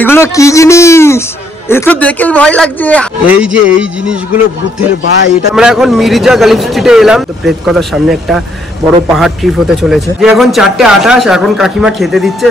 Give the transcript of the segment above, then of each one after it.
এগুলো কি জিনিস? এ তো দেখেই ভয় লাগছে। এই যে এই জিনিসগুলো ভূতের ভাই, এটা আমরা এখন মিরিজা গালিব স্ট্রিটে এলাম। তো প্রেত কথার সামনে একটা বড় পাহাড় ট্রিপ হতে চলেছে। যে এখন চারটে আঠাশ, এখন কাকিমা খেতে দিচ্ছে।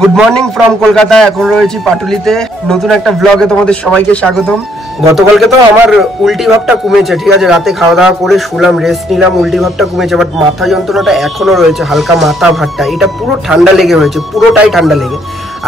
গুড মর্নিং ফ্রম কলকাতা, এখন রয়েছি পাটুলিতে। নতুন একটা ব্লগে তোমাদের সবাইকে স্বাগতম। গতকালকে তো আমার উল্টি ভাবটা কমেছে, ঠিক আছে? রাতে খাওয়া দাওয়া করে শুলাম রেস্ট নিলাম, উল্টি ভাবটা কমেছে বাট মাথা যন্ত্রণাটা এখনও রয়েছে, হালকা মাথা ভাতটা এটা পুরো ঠান্ডা লেগে হয়েছে পুরোটাই ঠান্ডা লেগে।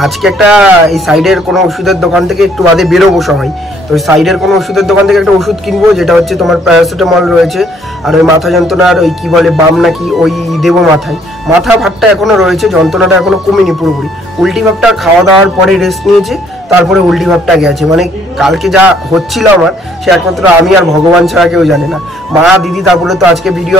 আজকে একটা এই সাইডের কোনো ওষুধের দোকান থেকে একটু বাদে বেরোবো সবাই। তো ওই সাইডের কোনো ওষুধের দোকান থেকে একটা ওষুধ কিনবো, যেটা হচ্ছে তোমার প্যারাসিটামল রয়েছে আর ওই মাথা যন্ত্রণার ওই কী বলে বাম নাকি ওই দেবো মাথায়। মাথা ভাতটা এখনও রয়েছে, যন্ত্রণাটা এখনও কমেনি পুরোপুরি। উল্টি ভাবটা খাওয়া দাওয়ার পরে রেস্ট নিয়েছে। তারপরে উল্টি ভাবটা গেছে। মানে কালকে যা হচ্ছিল আমার, সে একমাত্র আমি আর ভগবান ছাড়া কেউ জানে না। মা, দিদি, তারপরে তো আজকে ভিডিও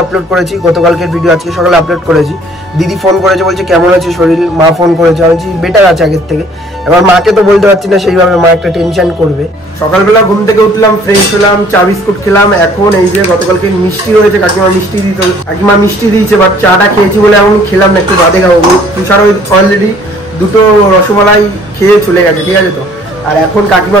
আপলোড করেছি, গতকালকের ভিডিও আজকে সকালে আপলোড করেছি। দিদি ফোন করেছে, বলছে, কেমন আছে শরীর? মা ফোন করেছে। আমি বলছি বেটার আছে আগের থেকে। এবার মাকে তো বলতে পারছি না, সেইভাবে মা একটা টেনশন করবে। সকালবেলা ঘুম থেকে উঠলাম ফ্রেশ হলাম, চা বিস্কুট খেলাম। এখন এই যে গতকালকে মিষ্টি হয়েছে, কাকিমা মিষ্টি দিত কাকিমা মিষ্টি দিয়েছে বাট চাটা খেয়েছি বলে এখন খেলাম না, একটু বাদে খাব। তুষার অলরেডি দুটো রসমালাই খেয়ে চলে গেছে ঠিক আছে তো? আর এখন কাকিমা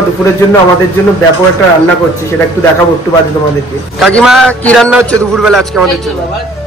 দুপুরের জন্য আমাদের জন্য ব্যাপক একটা রান্না করছে সেটা একটু দেখাবো একটু বাদে তোমাদেরকে। কাকিমা কি রান্না হচ্ছে দুপুরবেলা আজকে আমাদের জন্য?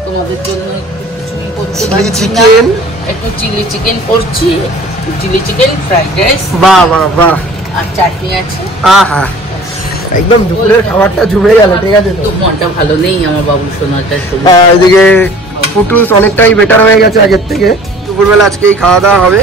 তোমাদের জন্য চিলি চিকেন। একটু চিলি চিকেন করছি চিলি চিকেন ফ্রাইড রাইস। বাহ বাহ বাহ। আর চাটনি আছে। আহা একদম দুপুরের খাবারটা জমে গেল ঠিক আছে তো? মনটা ভালো নেই আমার বাবু এদিকে ফুটুস অনেকটাই বেটার হয়ে গেছে আগের থেকে। দুপুরবেলা আজকে এই খাওয়া দাওয়া হবে।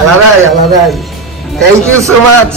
আলাদাই আলাদাই। থ্যাংক ইউ সো মাচ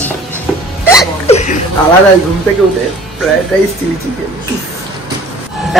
আলাদাই ঘুম থেকে উঠে ফ্রাইড রাইস চিলি চিকেন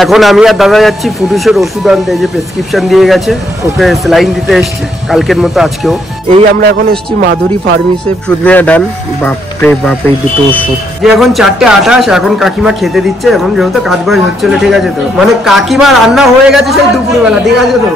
এখন আমি আর দাদা যাচ্ছি ফুটুসের ওষুধ আনতে যে প্রেসক্রিপশন দিয়ে গেছে, ওকে স্যালাইন দিতে এসছে, কালকের মতো আজকেও। এই আমরা এখন এসেছি মাধুরী ফার্মেসে ওষুধ নেওয়া ডান। বাপরে বাপ, এই দুটো ওষুধ। যে এখন চারটে আঠাশ, এখন কাকিমা খেতে দিচ্ছে, এখন যেহেতু কাজ বাজ হচ্ছিল ঠিক আছে তো। মানে কাকিমা রান্না হয়ে গেছে সেই দুপুরবেলা, ঠিক আছে তো।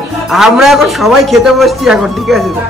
আমরা এখন সবাই খেতে বসছি এখন, ঠিক আছে তো।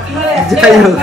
যাই হোক।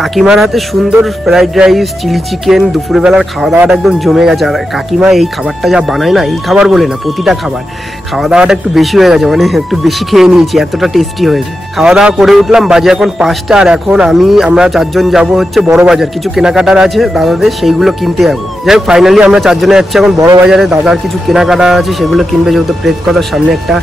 কাকিমার হাতে সুন্দর ফ্রাইড রাইস চিলি চিকেন দুপুরবেলার খাওয়া দাওয়াটা একদম জমে গেছে। আর কাকিমা এই খাবারটা যা বানায় না, এই খাবার বলে না, প্রতিটা খাবার। খাওয়া দাওয়াটা একটু বেশি হয়ে গেছে মানে একটু বেশি খেয়ে নিয়েছি, এতটা টেস্টি হয়েছে। খাওয়া দাওয়া করে উঠলাম, বাজে এখন পাঁচটা, আর এখন আমি, আমরা চারজন যাব হচ্ছে বড় বাজার। কিছু কেনাকাটার আছে দাদাদের, সেইগুলো কিনতে যাব। যাই হোক ফাইনালি আমরা চারজনে যাচ্ছি এখন বড় বাজারে। দাদার কিছু কেনাকাটা আছে, সেগুলো কিনবে যেহেতু প্রেত কথার সামনে একটা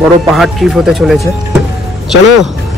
বড় পাহাড় ট্রিপ হতে চলেছে। চলো,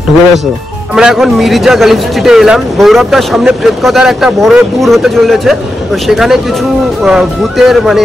ঢুকে বসো। আমরা এখন মিরিজা গালি স্ট্রিটে এলাম। গৌরবদার সামনে প্রেতকথার একটা বড় ট্যুর হতে চলেছে। তো সেখানে কিছু ভূতের মানে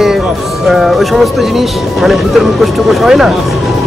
ওই সমস্ত জিনিস মানে ভূতের মুখোশ টুকোশ হয় না,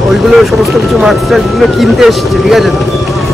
ওইগুলো সমস্ত কিছু মাস্টারগুলো কিনতে এসেছে, ঠিক আছে?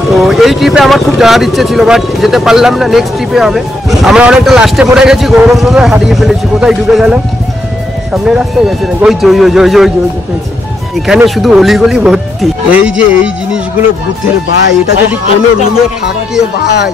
তো এই ট্রিপে আমার খুব যাওয়ার ইচ্ছে ছিল বাট যেতে পারলাম না নেক্সট ট্রিপে হবে। আমরা অনেকটা লাস্টে পড়ে গেছি গৌরব হারিয়ে ফেলেছি। কোথায় ঢুকে গেল সামনে রাস্তায় গেছে না ওই যে ওই যে ওই যে, ওই পেয়েছি। এখানে শুধু অলিগলি ভর্তি। এই যে এই জিনিসগুলো ভূতের ভাই, এটা যদি কোনো রুমে থাকে ভাই,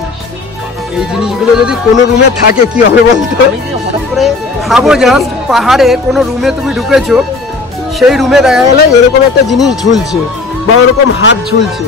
এই জিনিসগুলো যদি কোনো রুমে থাকে, কি হবে বলতো? খাব জাস্ট পাহাড়ে, কোনো রুমে তুমি ঢুকেছো, সেই রুমে দেখা গেলে এরকম একটা জিনিস ঝুলছে বা ওরকম হাত ঝুলছে।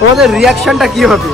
তোমাদের রিয়াকশনটা কি হবে?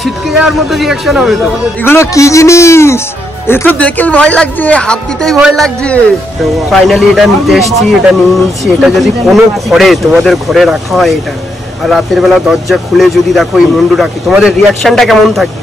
ছিটকে যাওয়ার মতো রিয়াকশন হবে তো। এগুলো কি জিনিস? এ তো দেখেই ভয় লাগছে হাত দিতেই ভয় লাগছে। তো ফাইনালি এটা নিতে এসেছি এটা নিয়ে নিচ্ছি এটা যদি কোনো ঘরে তোমাদের ঘরে রাখা হয় এটা। আর রাতের বেলা দরজা খুলে যদি দেখো এই মুন্ডু রাখি তোমাদের রিয়াকশনটা কেমন থাকে?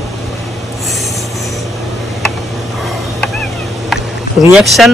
রিয়াকশন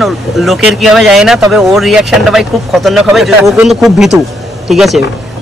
লোকের কি হবে জানি না তবে ওর রিয়াকশনটা ভাই খুব খতরনাক হবে ও কিন্তু খুব ভীতু ঠিক আছে?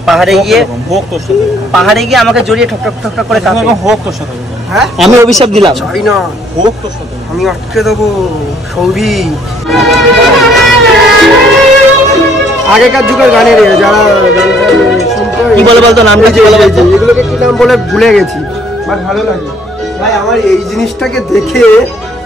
পাহাড়ে গিয়ে পাহাড়ে গিয়ে আমাকে জড়িয়ে ঠক ঠক ঠক ঠক করে কাঁপে। হোক তোর সাথে হ্যাঁ? আমি অভিশাপ দিলাম। না। হোক তোর সাথে আমি আটকে দেবো সৌদি আগেকার যুগের গানের যারা কি বলে বলতো নামটা এই কি বলে বলতো? এগুলোকে কি নাম বলে ভুলে গেছি। বাট ভালো লাগে। ভাই আমার এই জিনিসটাকে দেখে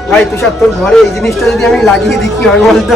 ভাই তুষার তোর ঘরে এই জিনিসটা যদি আমি লাগিয়ে দিই কি হবে বলতো?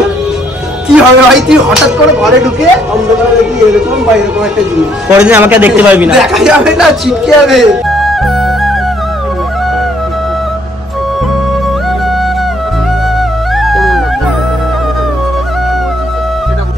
কি হবে ভাই? তুই হঠাৎ করে ঘরে ঢুকে অন্ধকারে দেখি এরকম বা এরকম একটা জিনিস। পরের দিন আমাকে আর দেখতে পারবি না। দেখা যাবে না ছিটকে যাবে।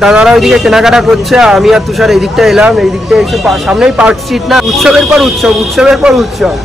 দাদারা ওইদিকে কেনাকাটা করছে আমি আর তুষার এই দিকটা এলাম এই দিকটা এসে সামনেই পার্ক স্ট্রিট না উৎসবের পর উৎসব উৎসবের পর উৎসব।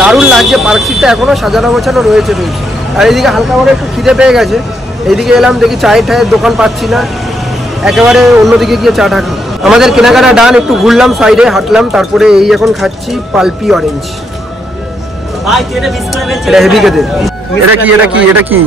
দারুণ লাগছে পার্ক স্ট্রিটটা এখনও সাজানো গোছানো রয়েছে বেশ। আর এইদিকে হালকা করে একটু খিদে পেয়ে গেছে। এইদিকে এলাম দেখি চায়ের ঠায়ের দোকান পাচ্ছি না। একেবারে অন্যদিকে গিয়ে চা খাব। আমাদের কেনাকাটা ডান একটু ঘুরলাম সাইডে হাঁটলাম তারপরে এই এখন খাচ্ছি পালপি অরেঞ্জ এটা হেভি খেতে। এটা কি এটা কি এটা কি?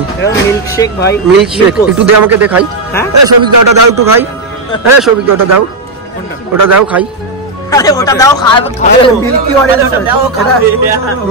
মিল্ক শেক ভাই মিল্ক একটু দে আমাকে দেখাই। হ্যাঁ? সবিক দা ওটা দাও একটু খাই। হ্যাঁ সবিক দা ওটা দাও। ওটা দাও খাই। আরে ওটা দাও খাবে। মিল্কি অরেঞ্জ ওটা দাও খাবে।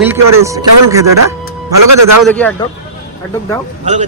মিল্কি অরেঞ্জ কেমন খেতে এটা? ভালো খেতে? দাও দেখি একদম। একদম দাও। ভালো করে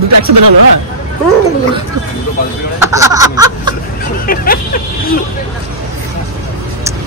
দুটো একসাথে হ্যাঁ?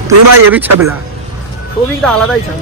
তুমি ভাই এবি ছাপলা। সবিক দা আলাদাই ছাপ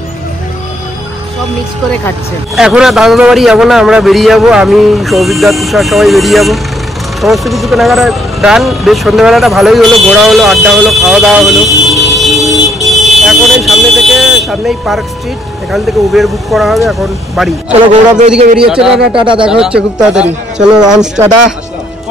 খাচ্ছে। এখন আর দাদা বাড়ি যাব না, আমরা বেরিয়ে যাব, আমি সৌভিক তুষার সবাই বেরিয়ে যাব। সমস্ত কিছু কেনাকাটা ডান বেশ সন্ধ্যেবেলাটা ভালোই হলো, ঘোরা হলো, আড্ডা হলো, খাওয়া দাওয়া হলো। এখন এই সামনে থেকে, সামনেই পার্ক স্ট্রিট, এখান থেকে উবের বুক করা হবে, এখন বাড়ি। চলো গৌরব এদিকে বেরিয়ে যাচ্ছে, টাটা টাটা, দেখা হচ্ছে খুব তাড়াতাড়ি। চলো আনস টাটা।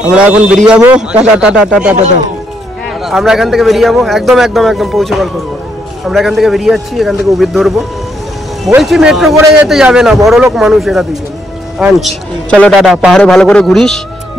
আমরা এখন বেরিয়ে যাব, টাটা টাটা টাটা টাটা। আমরা এখান থেকে বেরিয়ে যাব, একদম একদম একদম পৌঁছে কল করব। আমরা এখান থেকে বেরিয়ে যাচ্ছি, এখান থেকে উবের ধরবো। বলছি মেট্রো করে যেতে যাবে না বড় লোক মানুষ এরা দুজন আনছ। চলো টাটা পাহাড়ে ভালো করে ঘুরিস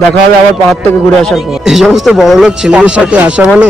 দেখা হবে আবার পাহাড় থেকে ঘুরে আসার পর। এই সমস্ত বড় লোক ছেলেদের সাথে আসা মানে?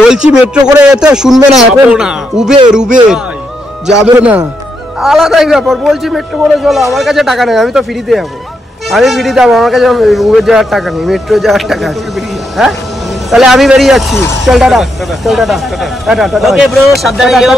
বলছি মেট্রো করে যেতে শুনবে না এখন? উবের উবের যাবে না। আলাদাই ব্যাপার বলছি মেট্রো করে চলো আমার কাছে টাকা নেই আমি তো ফ্রিতে যাব। আমি ফ্রিতে যাব আমার কাছে উবের যাওয়ার টাকা নেই মেট্রো যাওয়ার টাকা আছে। হ্যাঁ? তাহলে আমি বেরিয়ে যাচ্ছি। চল টাটা চল tata tata tata okay bro সাবধানে যেও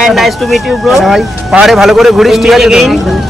and nice to meet you bro ভাই। পাহাড়ে ভালো করে ঘুরিস ঠিক আছে.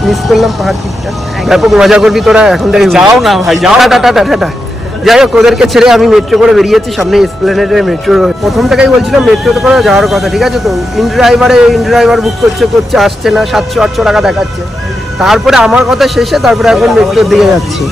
মিস করলাম পাহাড় টিপটা ব্যাপক মজা করবি তোরা এখন থেকে যাও না ভাই যাও টাটা টাটা টাটা যাই হোক ওদেরকে ছেড়ে আমি মেট্রো করে বেরিয়েছি সামনে এসপ্লেনেডে মেট্রো প্রথম থেকেই বলছিলাম মেট্রোতে করে যাওয়ার কথা ঠিক আছে তো? ইন ড্রাইভারে ইন ড্রাইভার বুক করছে করছে আসছে না সাতশো আটশো টাকা দেখাচ্ছে। তারপরে আমার কথা শেষে তারপরে এখন মেট্রোর দিকে যাচ্ছি।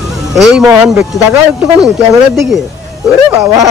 এই মহান ব্যক্তি তাকাও একটুখানি ক্যামেরার দিকে। ওরে বাবা,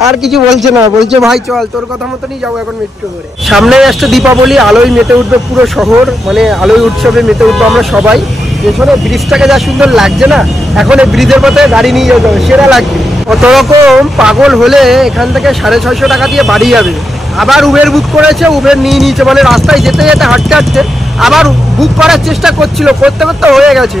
আর কিছু বলছে না। বলছে, ভাই, চল, তোর কথা মতনই যাব এখন মেট্রো করে। সামনেই আসছে দীপাবলি, আলোয় মেতে উঠবে পুরো শহর মানে আলোয় উৎসবে মেতে উঠবো আমরা সবাই। পেছনে ব্রিজটাকে যা সুন্দর লাগছে না, এখন এই ব্রিজের পথে গাড়ি নিয়ে যেতে হবে, সেরা লাগবে। কত রকম পাগল হলে এখান থেকে সাড়ে ছয়শো টাকা দিয়ে বাড়ি যাবে। আবার উবের বুক করেছে উবের নিয়ে নিয়েছে মানে রাস্তায় যেতে যেতে হাঁটতে হাঁটতে আবার বুক করার চেষ্টা করছিল, করতে করতে হয়ে গেছে।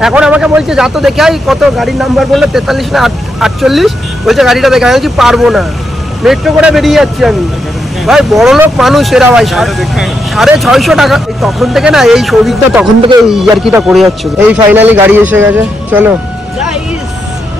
এখন আমাকে বলছে যা তো দেখে আই কত গাড়ির নাম্বার বলল তেতাল্লিশ না আটচল্লিশ? বলছে গাড়িটা দেখে আমি বলছি, পারব না। মেট্রো করে বেরিয়ে যাচ্ছি আমি। ভাই বড় লোক মানুষ এরা ভাই। সাড়ে- সাড়ে ছয়শো টাকা। তখন থেকে না এই সৌভিকটা তখন থেকে এই ইয়ার্কিটা করে যাচ্ছে? এই ফাইনালি গাড়ি এসে গেছে। চলো। গাইস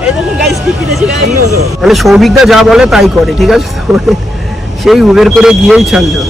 এই দেখুন গাইস কি কিনেছি গাইস মানে সৌভিকদা যা বলে তাই করে ঠিক আছে? সেই উবের করে গিয়েই ছাড়লো।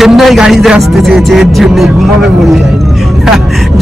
জন্যই গাড়িতে আসতে চেয়েছে, এর জন্যই ঘুমাবে বলে যায়নি।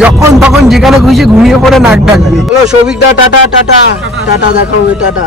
যখন তখন যেখানে খুশি ঘুমিয়ে পড়ে, নাক ডাকবে। হ্যালো টাটা টাটা টাটা, দেখা হবে, টাটা।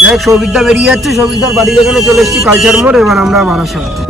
যাই হোক, সৌভিকদা বেরিয়ে যাচ্ছে, সৌভিকদার চলে কালচার মোড় এবার আমরা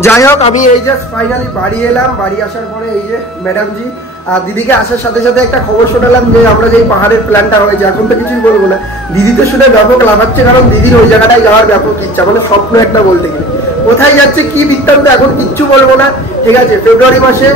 যাই হোক, আমি এই যে ফাইনালি বাড়ি এলাম, বাড়ি আসার পরে এই যে ম্যাডামজি আর দিদিকে আসার সাথে সাথে একটা খবর শোনালাম যে আমরা যে পাহাড়ের প্ল্যানটা হয়েছে, এখন তো কিছুই বলব না। দিদি তো শুনে ব্যাপক লাভাচ্ছে কারণ দিদির ওই জায়গাটায় যাওয়ার ব্যাপক ইচ্ছা মানে স্বপ্ন একটা বলতে গেলে। কোথায় যাচ্ছে, কি বৃত্তান্ত, এখন কিচ্ছু বলব না। ঠিক আছে, ফেব্রুয়ারি মাসে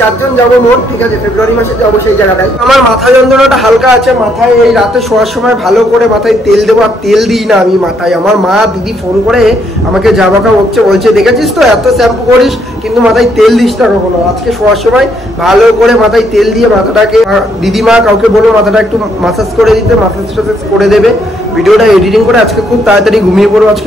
চারজন যাব মোট ঠিক আছে, ফেব্রুয়ারি মাসে যাব সেই জায়গাটায়। আমার মাথা যন্ত্রণাটা হালকা আছে, মাথায় এই রাতে শোয়ার সময় ভালো করে মাথায় তেল দেবো, আর তেল দিই না আমি মাথায়। আমার মা দিদি ফোন করে আমাকে যা বাঁকা হচ্ছে বলছে, দেখেছিস তো, এত শ্যাম্পু করিস, কিন্তু মাথায় তেল দিস না কখনো। আজকে শোয়ার সময় ভালো করে মাথায় তেল দিয়ে মাথাটাকে দিদিমা কাউকে বলব মাথাটা একটু মাসাজ করে দিতে মাসাজ টাসাজ করে দেবে। ভিডিওটা এডিটিং করে আজকে খুব তাড়াতাড়ি ঘুমিয়ে পড়ব আজকে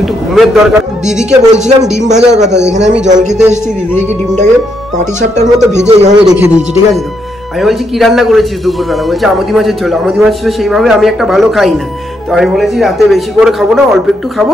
একটু ঘুমের দরকার। দিদিকে বলছিলাম ডিম ভাজার কথা যেখানে আমি জল খেতে এসেছি দিদিকে ডিমটাকে পাটি সাপটার মতো ভেজে এইভাবে রেখে দিয়েছি ঠিক আছে তো? আমি বলছি কি রান্না করেছিস দুপুরবেলা? বলছি আমদি মাছের ঝোল। আমদি মাছ তো সেইভাবে আমি একটা ভালো খাই না। তো আমি বলেছি রাতে বেশি করে খাব না অল্প একটু খাব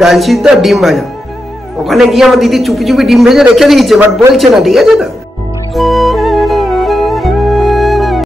ডাল সিদ্ধ আর ডিম ভাজা। ওখানে গিয়ে আমার দিদি চুপি চুপি ডিম ভেজে রেখে দিয়েছে বাট বলছে না ঠিক আছে তো?